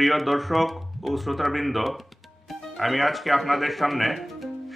প্রিয় দর্শক ও শ্রোতাবৃন্দ, আমি আজকে আপনাদের সামনে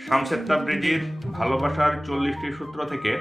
শামসেদ তাবরিজির ভালোবাসার চল্লিশটি সূত্র থেকে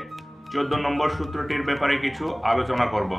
চোদ্দ নম্বর সূত্রটির ব্যাপারে কিছু আলোচনা করব।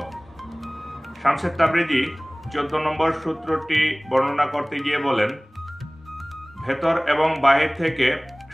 শামসেদ তাবরিজি চোদ্দ নম্বর সূত্রটি বর্ণনা করতে গিয়ে বলেন, ভেতর এবং বাহির থেকে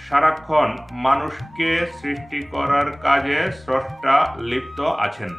সারাক্ষণ মানুষকে সৃষ্টি করার কাজে স্রষ্টা লিপ্ত আছেন।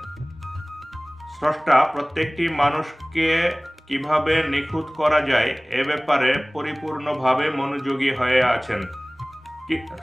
স্রষ্টা প্রত্যেকটি মানুষকে কীভাবে নিখুঁত করা যায় এ ব্যাপারে পরিপূর্ণভাবে মনোযোগী হয়ে আছেন।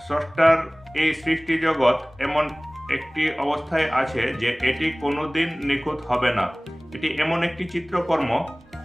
স্রষ্টার এই সৃষ্টি জগৎ এমন একটি অবস্থায় আছে যে এটি কোনোদিন নিখুঁত হবে না। এটি এমন একটি চিত্রকর্ম,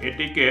এটিকে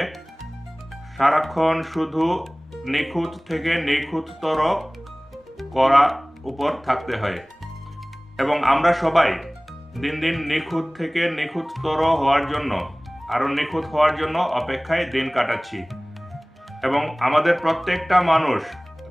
সারাক্ষণ শুধু নিখুঁত থেকে নিখুঁততর করা উপর থাকতে হয়। এবং আমরা সবাই দিন দিন নিখুঁত থেকে নিখুঁততর হওয়ার জন্য আরও নিখুঁত হওয়ার জন্য অপেক্ষায় দিন কাটাচ্ছি। এবং আমাদের প্রত্যেকটা মানুষ,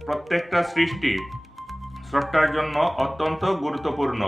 প্রত্যেকটা সৃষ্টি স্রষ্টার জন্য অত্যন্ত গুরুত্বপূর্ণ।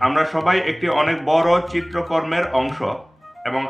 আমরা সবাই একটি অনেক বড় চিত্রকর্মের অংশ এবং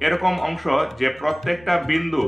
এরকম অংশ যে প্রত্যেকটা বিন্দু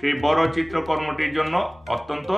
সেই বড় চিত্রকর্মটির জন্য অত্যন্ত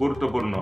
গুরুত্বপূর্ণ।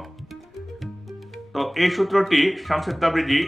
তো এই সূত্রটি শামসেদ তাবরিজি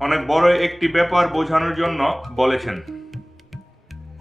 অনেক বড় একটি ব্যাপার বোঝানোর জন্য বলেছেন।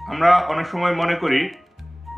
আমরা অনেক সময় মনে করি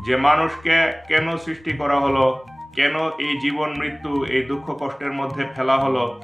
যে মানুষকে কেন সৃষ্টি করা হলো, কেন এই জীবন মৃত্যু, এই দুঃখ কষ্টের মধ্যে ফেলা হলো,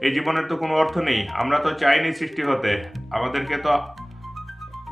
এই জীবনের তো কোনো অর্থ নেই। আমরা তো চাইনি সৃষ্টি হতে। আমাদেরকে তো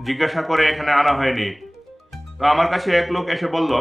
জিজ্ঞাসা করে এখানে আনা হয়নি। তো আমার কাছে এক লোক এসে বলল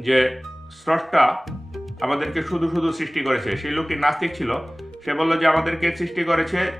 যে, স্রষ্টা আমাদেরকে শুধু শুধু সৃষ্টি করেছে। সেই লোকটি নাস্তিক ছিল। সে বলল যে আমাদেরকে সৃষ্টি করেছে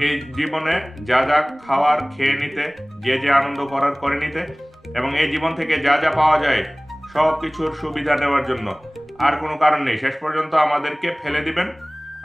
এই জীবনে যা যা খাওয়ার, খেয়ে নিতে, যে যে আনন্দ করার করে নিতে এবং এই জীবন থেকে যা যা পাওয়া যায়, সব কিছুর সুবিধা নেওয়ার জন্য। আর কোনো কারণ নেই। শেষ পর্যন্ত আমাদেরকে ফেলে দিবেন।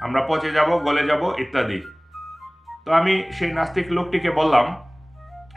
আমরা পচে যাব, গলে যাব, ইত্যাদি। তো আমি সেই নাস্তিক লোকটিকে বললাম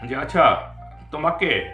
যে আচ্ছা তোমাকে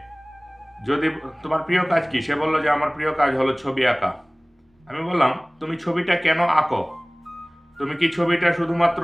যদি, তোমার প্রিয় কাজ কি? সে বলল যে, আমার প্রিয় কাজ হলো ছবি আঁকা। আমি বললাম, তুমি ছবিটা কেন আঁকো? তুমি কি ছবিটা শুধুমাত্র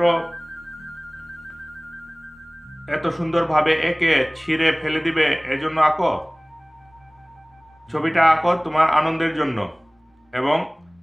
এত সুন্দরভাবে এঁকে ছিঁড়ে ফেলে দিবে এজন্য আঁকো? ছবিটা আঁকো তোমার আনন্দের জন্য, এবং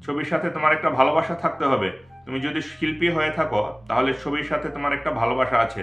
ছবির সাথে তোমার একটা ভালোবাসা থাকতে হবে। তুমি যদি শিল্পী হয়ে থাকো, তাহলে ছবির সাথে তোমার একটা ভালোবাসা আছে।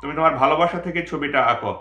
তুমি তোমার ভালোবাসা থেকে ছবিটা আঁকো।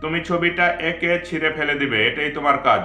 তুমি ছবিটা এঁকে ছিঁড়ে ফেলে দিবে, এটাই তোমার কাজ।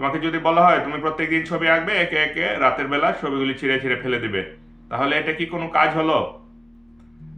তোমাকে যদি বলা হয়, তুমি প্রত্যেকদিন ছবি আঁকবে, একে একে রাতের বেলা ছবিগুলি ছিঁড়ে ছিঁড়ে ফেলে দিবে। তাহলে এটা কি কোনো কাজ হলো?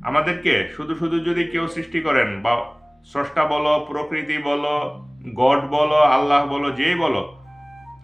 আমাদেরকে শুধু শুধু যদি কেউ সৃষ্টি করেন, বা স্রষ্টা বলো, প্রকৃতি বলো, গড বলো, আল্লাহ বলো, যেই বলো,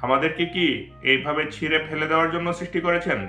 আমাদেরকে কি এইভাবে ছিঁড়ে ফেলে দেওয়ার জন্য সৃষ্টি করেছেন?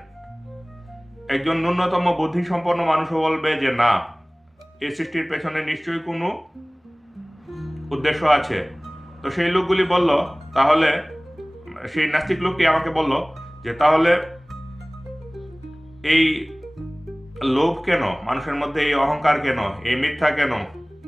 একজন ন্যূনতম বুদ্ধিসম্পন্ন মানুষও বলবে যে, না, এই সৃষ্টির পেছনে নিশ্চয়ই কোনো উদ্দেশ্য আছে। তো সেই লোকগুলি বলল, তাহলে সেই নাস্তিক লোকটি আমাকে বলল যে তাহলে এই লোভ কেন? মানুষের মধ্যে এই অহংকার কেন? এই মিথ্যা কেন?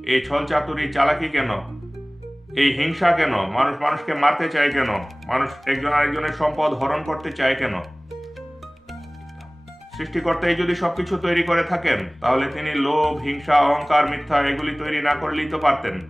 এই ছল চাতুরি চালাকি কেন? এই হিংসা কেন? মানুষ মানুষকে মারতে চায় কেন? মানুষ একজন আরেকজনের সম্পদ হরণ করতে চায় কেন? সৃষ্টিকর্তাই যদি সবকিছু তৈরি করে থাকেন, তাহলে তিনি লোভ, হিংসা, অহংকার, মিথ্যা এগুলি তৈরি না করলেই তো পারতেন।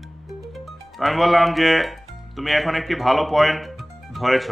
আমি বললাম যে, তুমি এখন একটি ভালো পয়েন্ট ধরেছ।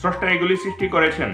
স্রষ্টা এগুলি সৃষ্টি করেছেন।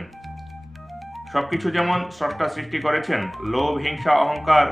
সবকিছু যেমন স্রষ্টা সৃষ্টি করেছেন, লোভ, হিংসা, অহংকার,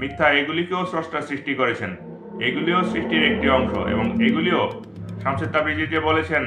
মিথ্যা, এগুলিকেও স্রষ্টা সৃষ্টি করেছেন। এগুলিও সৃষ্টির একটি অংশ এবং এগুলিও শামসেদ তাবরিজি যে বলেছেন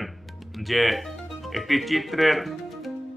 যে একটি চিত্রের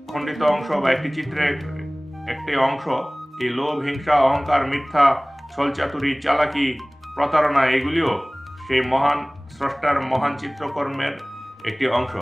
খণ্ডিত অংশ বা একটি চিত্রের একটি অংশ এই লোভ, হিংসা, অহংকার, মিথ্যা, ছলচাতুরি, চালাকি, প্রতারণা, এগুলিও সেই মহান স্রষ্টার মহান চিত্রকর্মের একটি অংশ।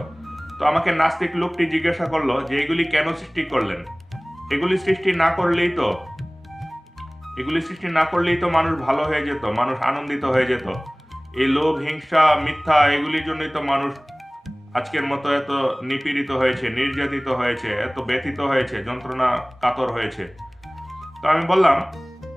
তো আমাকে নাস্তিক লোকটি জিজ্ঞাসা করল যে এগুলি কেন সৃষ্টি করলেন? এগুলি সৃষ্টি না করলেই তো, এগুলি সৃষ্টি না করলেই তো মানুষ ভালো হয়ে যেত, মানুষ আনন্দিত হয়ে যেত। এই লোভ, হিংসা, মিথ্যা এগুলির জন্যই তো মানুষ আজকের মতো এত নিপীড়িত হয়েছে, নির্যাতিত হয়েছে, এত ব্যথিত হয়েছে, যন্ত্রণা কাতর হয়েছে। তো আমি বললাম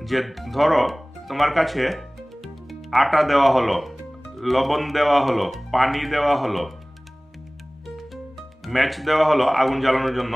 যে ধরো তোমার কাছে আটা দেওয়া হলো, লবণ দেওয়া হলো, পানি দেওয়া হলো ম্যাচ দেওয়া হলো আগুন জ্বালানোর জন্য।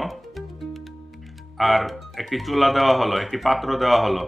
আর একটি চুলা দেওয়া হলো, একটি পাত্র দেওয়া হলো।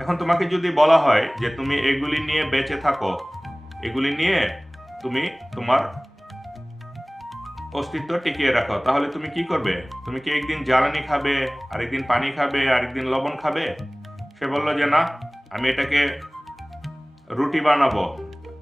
এখন তোমাকে যদি বলা হয় যে তুমি এগুলি নিয়ে বেঁচে থাকো, এগুলি নিয়ে তুমি তোমার অস্তিত্ব টিকিয়ে রাখো, তাহলে তুমি কি করবে? তুমি কি একদিন জ্বালানি খাবে, আরেকদিন পানি খাবে, আরেকদিন লবণ খাবে? সে বলল যে না, আমি এটাকে রুটি বানাবো।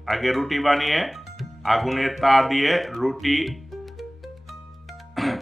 আগে রুটি বানিয়ে আগুনে তা দিয়ে রুটি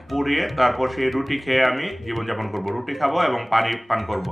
পুড়িয়ে তারপর সেই রুটি খেয়ে আমি জীবনযাপন করব। রুটি খাব এবং পানি পান করব।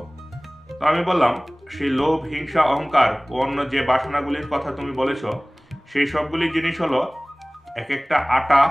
তো আমি বললাম সেই লোভ, হিংসা, অহংকার ও অন্য যে বাসনাগুলির কথা তুমি বলেছ, সেই সবগুলি জিনিস হলো এক একটা আটা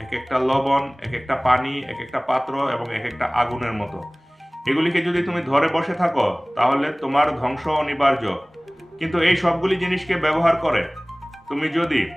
এক একটা লবণ এক একটা পানি এক একটা পাত্র এবং এক একটা আগুনের মতো। এগুলিকে যদি তুমি ধরে বসে থাকো, তাহলে তোমার ধ্বংস অনিবার্য। কিন্তু এই সবগুলি জিনিসকে ব্যবহার করে তুমি যদি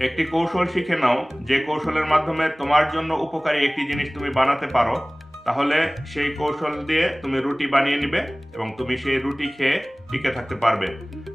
একটি কৌশল শিখে নাও, যে কৌশলের মাধ্যমে তোমার জন্য উপকারী একটি জিনিস তুমি বানাতে পারো, তাহলে সেই কৌশল দিয়ে তুমি রুটি বানিয়ে নিবে এবং তুমি সেই রুটি খেয়ে টিকে থাকতে পারবে।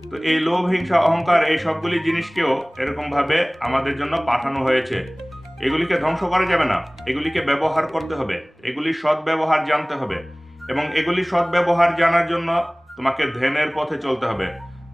তো এই লোভ, হিংসা, অহংকার, এই সবগুলি জিনিসকেও এরকম ভাবে আমাদের জন্য পাঠানো হয়েছে। এগুলিকে ধ্বংস করা যাবে না। এগুলিকে ব্যবহার করতে হবে। এগুলির সৎ ব্যবহার জানতে হবে। এবং এগুলি সৎ ব্যবহার জানার জন্য তোমাকে ধ্যানের পথে চলতে হবে।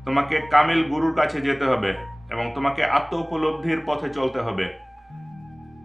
তোমাকে কামিল গুরুর কাছে যেতে হবে। এবং তোমাকে আত্ম উপলব্ধির পথে চলতে হবে।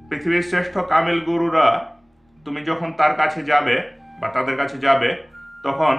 পৃথিবীর শ্রেষ্ঠ কামিল গুরুরা, তুমি যখন তার কাছে যাবে বা তাদের কাছে যাবে, তখন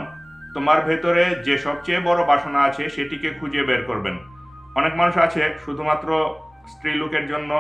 তোমার ভেতরে যে সবচেয়ে বড় বাসনা আছে, সেটিকে খুঁজে বের করবেন। অনেক মানুষ আছে শুধুমাত্র স্ত্রী লোকের জন্য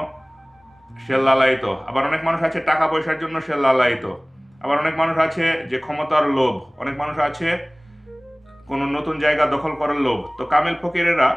সে লালায়িত, আবার অনেক মানুষ আছে টাকা পয়সার জন্য সে লালায়িত, আবার অনেক মানুষ আছে যে ক্ষমতার লোভ, অনেক মানুষ আছে কোনো নতুন জায়গা দখল করার লোভ। তো কামিল ফকিরেরা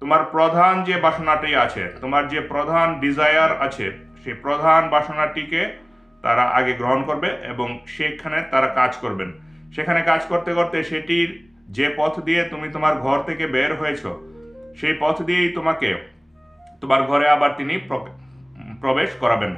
তোমার প্রধান যে বাসনাটি আছে, তোমার যে প্রধান ডিজায়ার আছে, সেই প্রধান বাসনাটিকে তারা আগে গ্রহণ করবে এবং সেখানে তারা কাজ করবেন। সেখানে কাজ করতে করতে সেটির যে পথ দিয়ে তুমি তোমার ঘর থেকে বের হয়েছ, সেই পথ দিয়েই তোমাকে তোমার ঘরে আবার তিনি প্র- প্রবেশ করাবেন।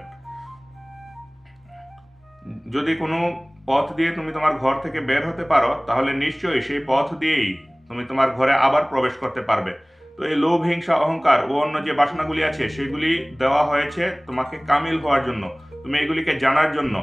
যদি কোনো পথ দিয়ে তুমি তোমার ঘর থেকে বের হতে পারো, তাহলে নিশ্চয়ই সেই পথ দিয়েই তুমি তোমার ঘরে আবার প্রবেশ করতে পারবে। তো এই লোভ, হিংসা, অহংকার ও অন্য যে বাসনাগুলি আছে, সেগুলি দেওয়া হয়েছে তোমাকে কামিল হওয়ার জন্য। তুমি এগুলিকে জানার জন্য।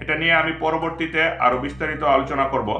এটা নিয়ে আমি পরবর্তীতে আরও বিস্তারিত আলোচনা করব।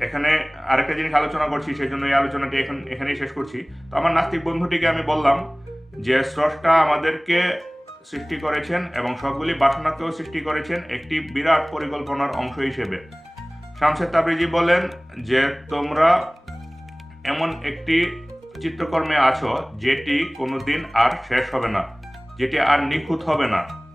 এখানে আরেকটা জিনিস আলোচনা করছি সেই জন্য এই আলোচনাটি এখন এখানেই শেষ করছি। তো আমার নাস্তিক বন্ধুটিকে আমি বললাম যে, স্রষ্টা আমাদেরকে সৃষ্টি করেছেন এবং সবগুলি বাসনাকেও সৃষ্টি করেছেন একটি বিরাট পরিকল্পনার অংশ হিসেবে। শামসেদ তাবরিজি বলেন যে, তোমরা এমন একটি চিত্রকর্মে আছো যেটি কোনোদিন আর শেষ হবে না, যেটি আর নিখুঁত হবে না,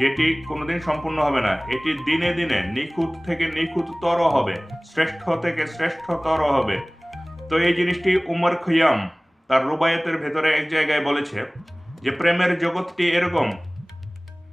যেটি কোনোদিন সম্পূর্ণ হবে না। এটি দিনে দিনে নিখুঁত থেকে নিখুঁততর হবে, শ্রেষ্ঠ থেকে শ্রেষ্ঠতর হবে। তো এই জিনিসটি উমর খৈয়াম তার রুবায়তের ভেতরে এক জায়গায় বলেছে যে, প্রেমের জগৎটি এরকম।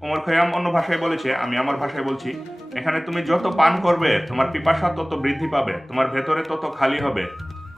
উমর খৈয়াম অন্য ভাষায় বলেছে, আমি আমার ভাষায় বলছি, এখানে তুমি যত পান করবে, তোমার পিপাসা তত বৃদ্ধি পাবে, তোমার ভেতরে তত খালি হবে।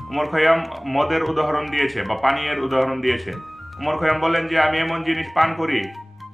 উমর খৈয়াম মদের উদাহরণ দিয়েছে বা পানীয়ের উদাহরণ দিয়েছে। উমর খৈয়াম বলেন যে, আমি এমন জিনিস পান করি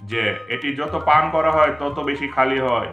যে, এটি যত পান করা হয়, তত বেশি খালি হয়।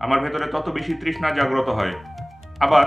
আমার ভেতরে তত বেশি তৃষ্ণা জাগ্রত হয়। আবার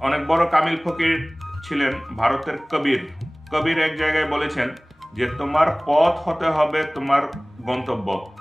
অনেক বড় কামিল ফকির ছিলেন ভারতের কবির। কবির এক জায়গায় বলেছেন যে, তোমার পথ হতে হবে তোমার গন্তব্য।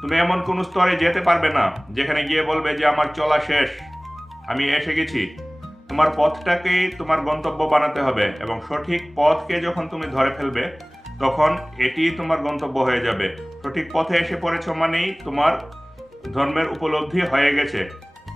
তুমি এমন কোন স্তরে যেতে পারবে না যেখানে গিয়ে বলবে যে, আমার চলা শেষ। আমি এসে গেছি তোমার পথটাকেই তোমার গন্তব্য বানাতে হবে এবং সঠিক পথকে যখন তুমি ধরে ফেলবে, তখন এটি তোমার গন্তব্য হয়ে যাবে। সঠিক পথে এসে পড়েছ মানেই তোমার ধর্মের উপলব্ধি হয়ে গেছে।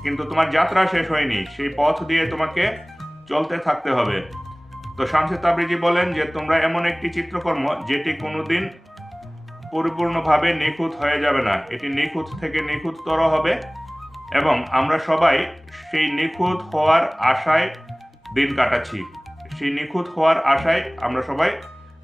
কিন্তু তোমার যাত্রা শেষ হয়নি, সেই পথ দিয়ে তোমাকে চলতে থাকতে হবে। তো শামসে তাবরিজি বলেন যে, তোমরা এমন একটি চিত্রকর্ম যেটি কোনোদিন পরিপূর্ণভাবে নিখুঁত হয়ে যাবে না। এটি নিখুঁত থেকে নিখুঁততর হবে। এবং আমরা সবাই সেই নিখুঁত হওয়ার আশায় দিন কাটাচ্ছি। সেই নিখুঁত হওয়ার আশায় আমরা সবাই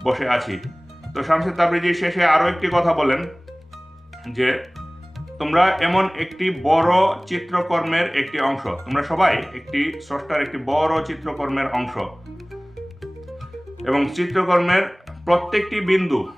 বসে আছি। তো শামসে তাবরিজি শেষে আরও একটি কথা বলেন যে, তোমরা এমন একটি বড় চিত্রকর্মের একটি অংশ। তোমরা সবাই একটি স্রষ্টার একটি বড় চিত্রকর্মের অংশ। এবং চিত্রকর্মের প্রত্যেকটি বিন্দু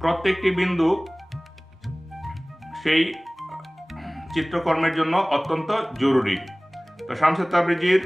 প্রত্যেকটি বিন্দু সেই চিত্রকর্মের জন্য অত্যন্ত জরুরি। তো শামসেদ তাবরিজির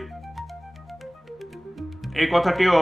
এই কথাটিও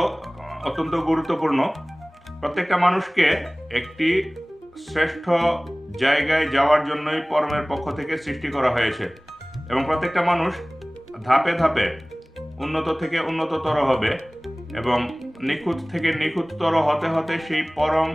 অত্যন্ত গুরুত্বপূর্ণ। প্রত্যেকটা মানুষকে একটি শ্রেষ্ঠ জায়গায় যাওয়ার জন্যই পরমের পক্ষ থেকে সৃষ্টি করা হয়েছে এবং প্রত্যেকটা মানুষ ধাপে ধাপে উন্নত থেকে উন্নততর হবে এবং নিখুঁত থেকে নিখুঁততর হতে হতে সেই পরম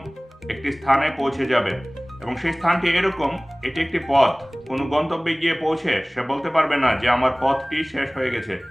একটি স্থানে পৌঁছে যাবে। এবং সেই স্থানটি এরকম, এটি একটি পথ। কোনো গন্তব্যে গিয়ে পৌঁছে সে বলতে পারবে না যে আমার পথটি শেষ হয়ে গেছে।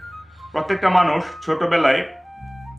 প্রত্যেকটা মানুষ ছোটবেলায়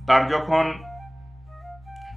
তার যখন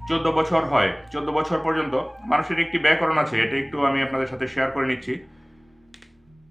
চোদ্দ বছর হয়, চোদ্দ বছর পর্যন্ত মানুষের একটি ব্যাকরণ আছে, এটা একটু আমি আপনাদের সাথে শেয়ার করে নিচ্ছি।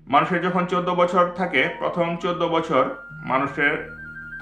মানুষের যখন চোদ্দ বছর থাকে, প্রথম চোদ্দ বছর মানুষের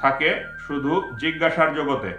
থাকে শুধু জিজ্ঞাসার জগতে।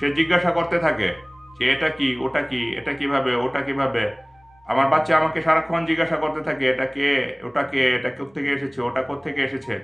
সে জিজ্ঞাসা করতে থাকে যে, এটা কি? ওটা কি? এটা কীভাবে? ওটা কীভাবে? আমার বাচ্চা আমাকে সারাক্ষণ জিজ্ঞাসা করতে থাকে, এটা কে? ওটা কে? এটা থেকে এসেছে? ওটা থেকে এসেছে?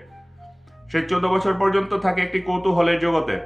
সে চোদ্দ বছর পর্যন্ত থাকে একটি কৌতূহলের জগতে।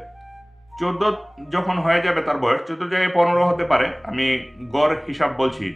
চোদ্দ যখন হয়ে যাবে তার বয়স, চোদ্দ জায়গায় পনেরো হতে পারে, আমি গড় হিসাব বলছি।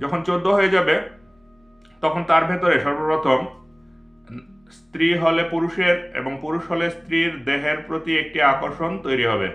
যখন চোদ্দ হয়ে যাবে, তখন তার ভেতরে সর্বপ্রথম স্ত্রী হলে পুরুষের এবং পুরুষ হলে স্ত্রীর দেহের প্রতি একটি আকর্ষণ তৈরি হবে।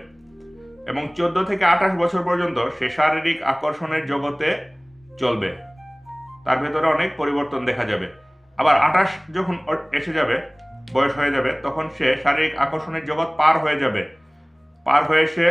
এবং চোদ্দ থেকে আঠাশ বছর পর্যন্ত সে শারীরিক আকর্ষণের জগতে চলবে। তার ভেতরে অনেক পরিবর্তন দেখা যাবে। আবার আঠাশ যখন এসে যাবে, বয়স হয়ে যাবে, তখন সে শারীরিক আকর্ষণের জগৎ পার হয়ে যাবে। পার হয়ে সে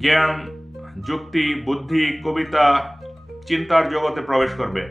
জ্ঞান, যুক্তি, বুদ্ধি, কবিতা, চিন্তার জগতে প্রবেশ করবে।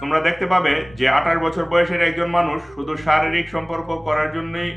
তোমরা দেখতে পাবে যে আঠাশ বছর বয়সের একজন মানুষ শুধু শারীরিক সম্পর্ক করার জন্যই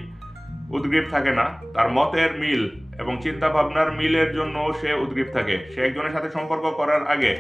উদ্গ্রীব থাকে না, তার মতের মিল। এবং চিন্তা ভাবনার মিলের জন্য সে উদ্গ্রীব থাকে। সে একজনের সাথে সম্পর্ক করার আগে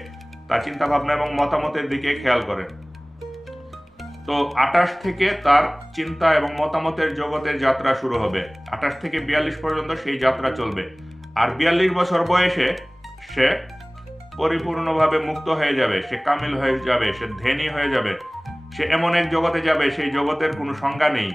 তার চিন্তা ভাবনা এবং মতামতের দিকে খেয়াল করে। তো আটাশ থেকে তার চিন্তা এবং মতামতের জগতের যাত্রা শুরু হবে। আটাশ থেকে বিয়াল্লিশ পর্যন্ত সেই যাত্রা চলবে। আর বিয়াল্লিশ বছর বয়সে সে পরিপূর্ণভাবে মুক্ত হয়ে যাবে। সে কামিল হয়ে যাবে। সে ধেনি হয়ে যাবে। সে এমন এক জগতে যাবে, সেই জগতের কোনো সংজ্ঞা নেই।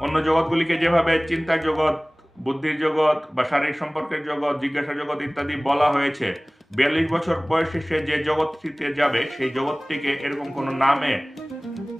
অন্য জগৎগুলিকে যেভাবে চিন্তার জগৎ বুদ্ধির জগৎ বা শারীরিক সম্পর্কের জগৎ, জিজ্ঞাসা জগৎ ইত্যাদি বলা হয়েছে। বিয়াল্লিশ বছর বয়সে সে যে জগৎটিতে যাবে, সেই জগৎটিকে এরকম কোনো নামে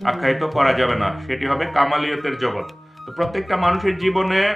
আখ্যায়িত করা যাবে না। সেটি হবে কামালিয়তের জগৎ। তো প্রত্যেকটা মানুষের জীবনে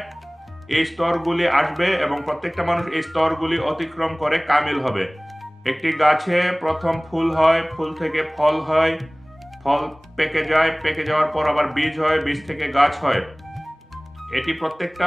এই স্তরগুলি আসবে এবং প্রত্যেকটা মানুষ এই স্তরগুলি অতিক্রম করে কামিল হবে। একটি গাছে প্রথম ফুল হয়, ফুল থেকে ফল হয়, ফল পেকে যায়, পেকে যাওয়ার পর আবার বীজ হয়, বীজ থেকে গাছ হয়। এটি প্রত্যেকটা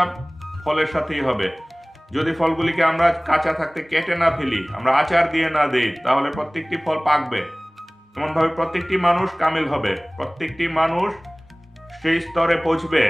ফলের সাথেই হবে। যদি ফলগুলিকে আমরা কাঁচা থাকতে কেটে না ফেলি, আমরা আচার দিয়ে না দিই, তাহলে প্রত্যেকটি ফল পাকবে। এমনভাবে প্রত্যেকটি মানুষ কামিল হবে। প্রত্যেকটি মানুষ সেই স্তরে পৌঁছবে,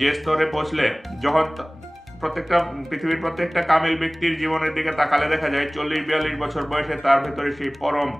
যে স্তরে পৌঁছলে যখন প্রত্যেকটা, পৃথিবীর প্রত্যেকটা কামিল ব্যক্তির জীবনের দিকে তাকালে দেখা যায় চল্লিশ, বিয়াল্লিশ বছর বয়সে তার ভেতরে সেই পরম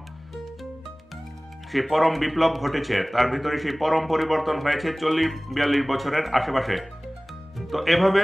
সেই পরম বিপ্লব ঘটেছে। তার ভিতরে সেই পরম পরিবর্তন হয়েছে চল্লিশ, বিয়াল্লিশ বছরের আশেপাশে। তো এভাবে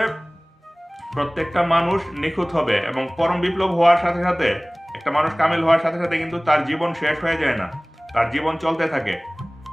প্রত্যেকটা মানুষ নিখুঁত হবে এবং পরম বিপ্লব হওয়ার সাথে সাথে, একটা মানুষ কামিল হওয়ার সাথে সাথে কিন্তু তার জীবন শেষ হয়ে যায় না। তার জীবন চলতে থাকে।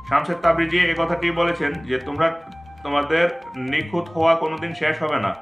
শামসেদ তাবরিজি এই কথাটি বলেছেন যে, তোমরা, তোমাদের নিখুঁত হওয়া কোনোদিন শেষ হবে না।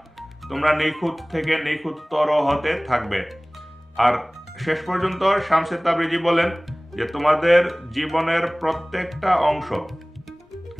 তোমরা নিখুঁত থেকে নিখুঁততর হতে থাকবে। আর শেষ পর্যন্ত শামসেদ তাবরিজি বলেন যে, তোমাদের জীবনের প্রত্যেকটা অংশ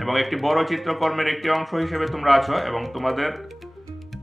এবং একটি বড় চিত্রকর্মের একটি অংশ হিসেবে তোমরা আছো এবং তোমাদের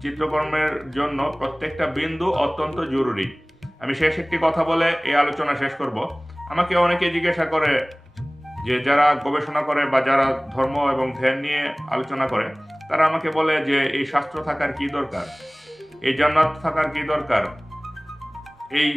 চিত্রকর্মের জন্য প্রত্যেকটা বিন্দু অত্যন্ত জরুরি। আমি শেষ একটি কথা বলে এই আলোচনা শেষ করব। আমাকে অনেকে জিজ্ঞাসা করে যে যারা গবেষণা করে বা যারা ধর্ম এবং ধ্যান নিয়ে আলোচনা করে, তারা আমাকে বলে যে এই শাস্ত্র থাকার কি দরকার? এই জান্নাত থাকার কি দরকার? এই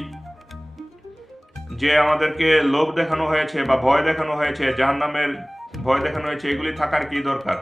যে আমাদেরকে লোভ দেখানো হয়েছে বা ভয় দেখানো হয়েছে, জাহান্নামের ভয় দেখানো হয়েছে, এগুলি থাকার কি দরকার?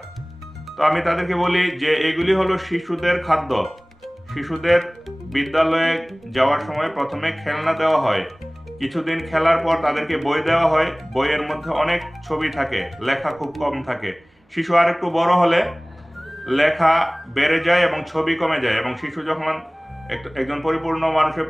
তো আমি তাদেরকে বলি যে এগুলি হলো শিশুদের খাদ্য। শিশুদের বিদ্যালয়ে যাওয়ার সময় প্রথমে খেলনা দেওয়া হয়। কিছুদিন খেলার পর তাদেরকে বই দেওয়া হয়। বইয়ের মধ্যে অনেক ছবি থাকে, লেখা খুব কম থাকে। শিশু আর একটু বড় হলে লেখা বেড়ে যায় এবং ছবি কমে যায় এবং শিশু যখন একজন পরিপূর্ণ মানুষের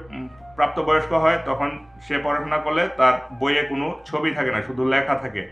প্রাপ্তবয়স্ক হয়, তখন সে পড়াশোনা করলে তার বইয়ে কোনো ছবি থাকে না, শুধু লেখা থাকে।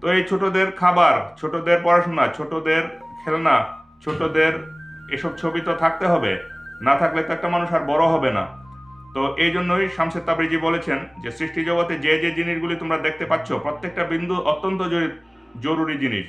তো এই ছোটদের খাবার, ছোটদের পড়াশোনা, ছোটদের খেলনা ছোটদের এসব ছবি তো থাকতে হবে। না থাকলে তো একটা মানুষ আর বড় হবে না। তো এই জন্যই শামসেদ তাবরিজি বলেছেন যে, সৃষ্টি জগতে যে যে জিনিসগুলি তোমরা দেখতে পাচ্ছ, প্রত্যেকটা বিন্দু অত্যন্ত জরুরি জিনিস।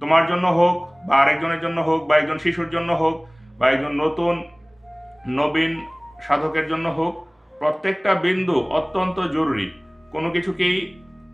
তোমার জন্য হোক, বা আরেকজনের জন্য হোক, বা একজন শিশুর জন্য হোক, বা একজন নতুন, নবীন সাধকের জন্য হোক, প্রত্যেকটা বিন্দু অত্যন্ত জরুরি। কোনো কিছুকেই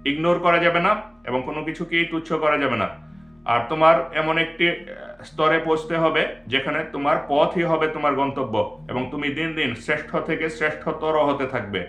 ইগনোর করা যাবে না এবং কোনো কিছুকেই তুচ্ছ করা যাবে না। আর তোমার এমন একটি স্তরে পৌঁছতে হবে, যেখানে তোমার পথই হবে তোমার গন্তব্য, এবং তুমি দিন দিন শ্রেষ্ঠ থেকে শ্রেষ্ঠতর হতে থাকবে।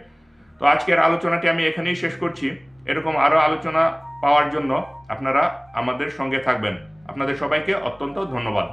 তো আজকের আলোচনাটি আমি এখানেই শেষ করছি। এরকম আরও আলোচনা পাওয়ার জন্য আপনারা আমাদের সঙ্গে থাকবেন। আপনাদের সবাইকে অত্যন্ত ধন্যবাদ।